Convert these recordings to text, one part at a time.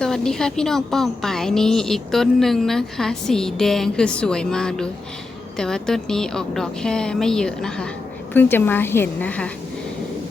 สวัสดีค่ะพี่น้องป้องป่ายนี้อีกต้นหนึ่งนะคะ สีแดงคือสวยมากดู แต่ว่าต้นนี้ออกดอกแค่ไม่เยอะนะคะ เพิ่งจะมาเห็นนะคะ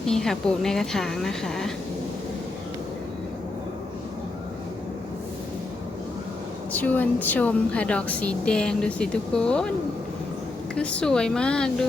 นี่ค่ะปลูกในกระถางนะคะ ชวนชมค่ะดอกสีแดงดูสิทุกคน คือสวยมากดู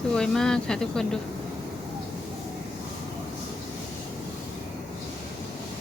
สวยมากค่ะทุกคนดู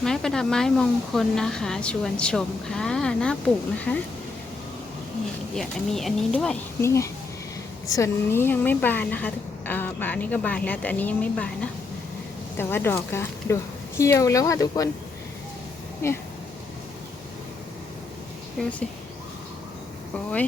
ไม้ประดับไม้มงคลนะคะ ชวนชมค่ะหน้าปลูกนะคะเดี๋ยวมีอันนี้ด้วยนี่ไงส่วนนี้ยังไม่บานนะคะอ่าบานนี้ก็บานแล้ว แต่อันนี้ยังไม่บานนะ แต่ว่าดอกก็ดูเหี่ยวแล้วค่ะทุกคนเนี่ยดูสิโอ้ย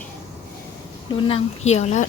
ดูนางเหี่ยวแล้ว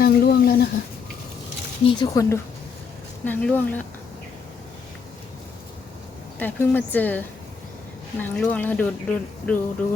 นางร่วงแล้วนะคะ นี่ทุกคนดูนางร่วงแล้ว แต่เพิ่งมาเจอนางร่วงแล้วดูดูดูดู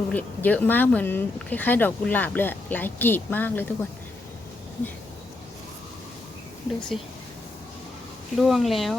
เยอะมากเหมือนคล้ายๆ ดอกกุหลาบเลยหลายกลีบมากเลยทุกคน ดูสิร่วงแล้ว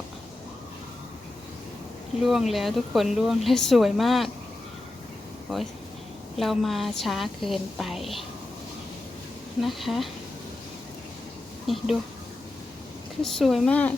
ร่วงแล้วทุกคนร่วงและสวยมากโอ้ยเรามาช้าเกินไปนะคะ นี่ดู คือสวยมาก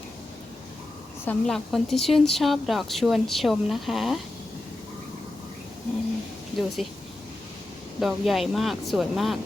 สำหรับคนที่ชื่นชอบดอกชวนชมนะคะดูสิ ดอกใหญ่มากสวยมาก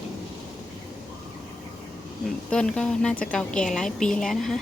ต้นก็น่าจะเก่าแก่หลายปีแล้วนะคะ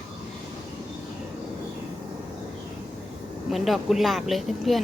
เหมือนดอกกุหลาบเลยเพื่อน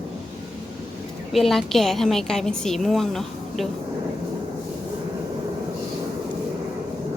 ๆ เวลาแก่ทำไมกลายเป็นสีม่วงเนาะดู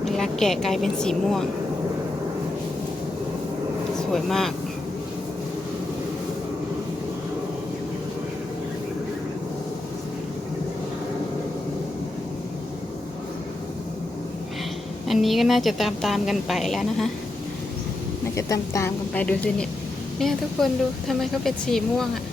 เวลาแก่กลายเป็นสีม่วง สวยมาก อันนี้ก็น่าจะตามตามกันไปแล้วนะคะ น่าจะตามตามกันไปดูสิเนี่ย เนี่ยทุกคนดูทำไมเขาเป็นสีม่วงอะ่ะ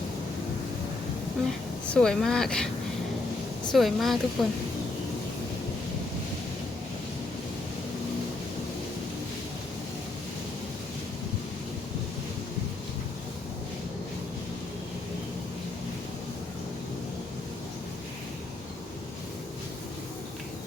สวยมาก สวยมากทุกคน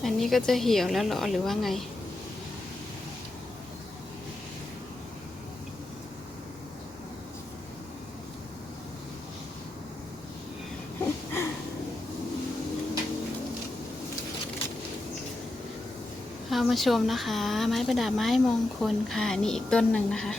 อันนี้ก็จะเหี่ยวแล้วหรอหรือว่าไงพามาชมนะคะ ไม้ประดับไม้มงคลค่ะ นี่อีกต้นหนึ่งนะคะ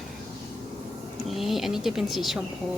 นี่อันนี้จะเป็นสีชมพู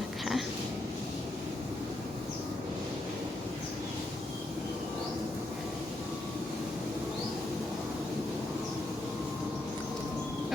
นะคะ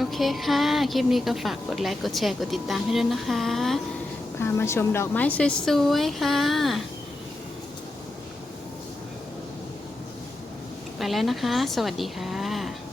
โอเคค่ะ คลิปนี้ก็ฝากกดไลค์กดแชร์กดติดตามให้ด้วยนะคะ พามาชมดอกไม้สวยๆค่ะ ไปแล้วนะคะ สวัสดีค่ะ